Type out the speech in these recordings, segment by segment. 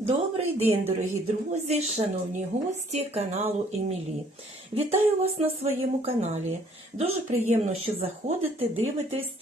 Добрий день, дорогі друзі, шановні гості каналу Емілі. Вітаю вас на своєму каналі. Дуже приємно, що заходите, дивитесь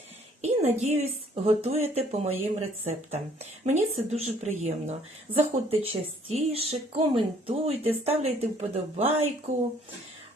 і, надіюсь, готуєте по моїм рецептам. Мені це дуже приємно. Заходьте частіше, коментуйте, ставляйте вподобайку.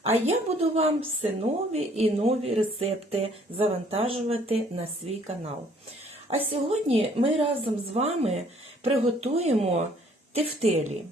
А я буду вам все нові і нові рецепти завантажувати на свій канал. А сьогодні ми разом з вами приготуємо тефтелі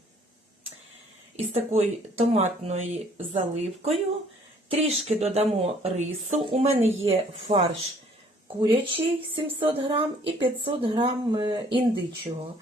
із такою томатною заливкою. Трішки додамо рису. У мене є фарш курячий 700 грам і 500 грам е, індичого.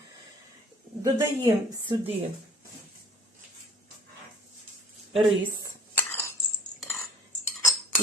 Додаємо сюди рис.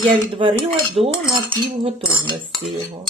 Я відварила до напівготовності його.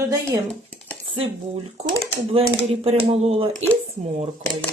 Додаємо цибульку, у блендері перемолола, і з морквою.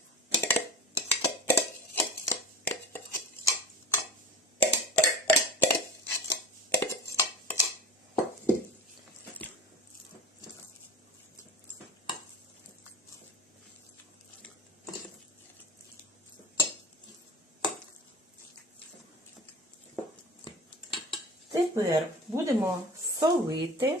Так. Тепер будемо солити.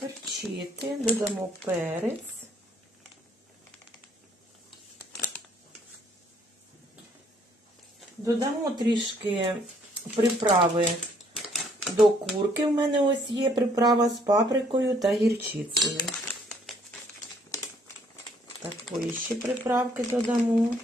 Перчити, додамо перець. Додамо трішки приправи до курки. У мене ось є приправа з паприкою та гірчицею. Такої ще приправки додамо.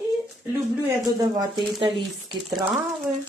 І люблю я додавати італійські трави.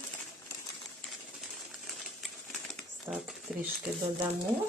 Так, трішки додамо.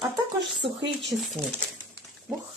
А також сухий чесник. Ух,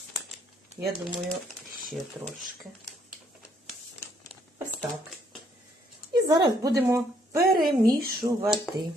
я думаю, ще трошки. Ось так. І зараз будемо перемішувати.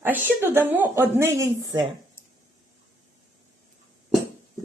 А ще додамо одне яйце.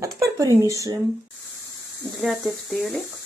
А тепер перемішуємо. Для тефтелік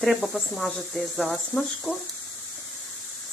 треба посмажити засмажку,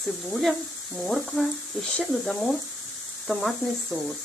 цибуля, морква і ще додамо томатний соус.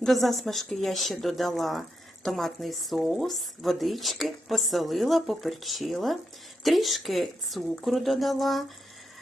До засмажки я ще додала томатний соус, водички, посолила, поперчила, трішки цукру додала,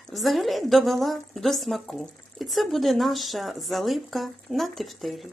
взагалі довела до смаку. І це буде наша заливка на тефтелю.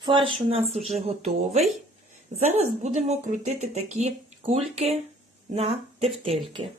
Фарш у нас вже готовий. Зараз будемо крутити такі кульки на тефтельки.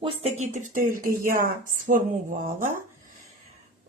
Ось такі тефтельки я сформувала,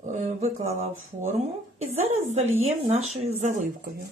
е, виклала в форму і зараз зальємо нашою заливкою.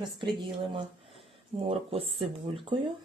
Розподілимо морку з цибулькою.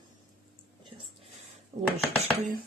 Ложечкою.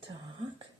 Так.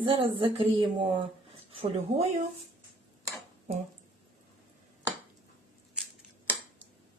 Зараз закриємо фольгою. О.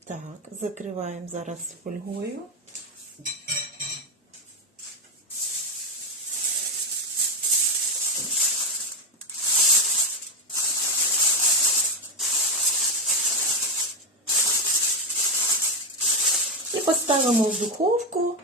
Так, закриваємо зараз фольгою. І поставимо в духовку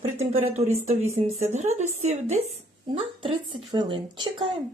при температурі 180 градусів десь на 30 хвилин. Чекаємо.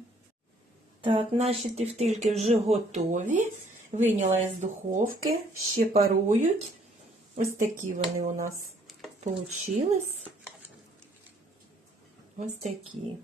Так, наші тефтильки вже готові. Вийняла із духовки, ще парують. Ось такі вони у нас получились. Ось такі.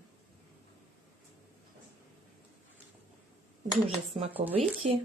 Дуже смаковиті.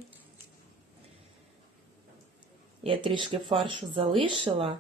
Я трішки фаршу залишила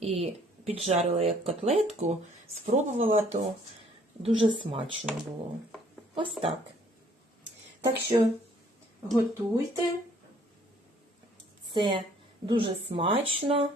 і піджарила як котлетку, спробувала, то дуже смачно було. Ось так. Так що готуйте. Це дуже смачно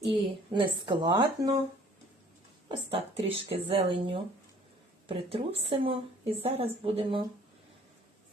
і нескладно. Ось так трішки зеленню притрусимо і зараз будемо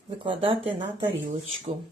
викладати на тарілочку.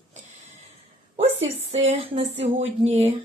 Ось і все на сьогодні.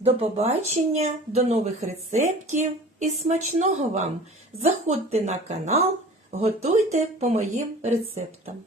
До побачення, до нових рецептів і смачного вам! Заходьте на канал, готуйте по моїм рецептам.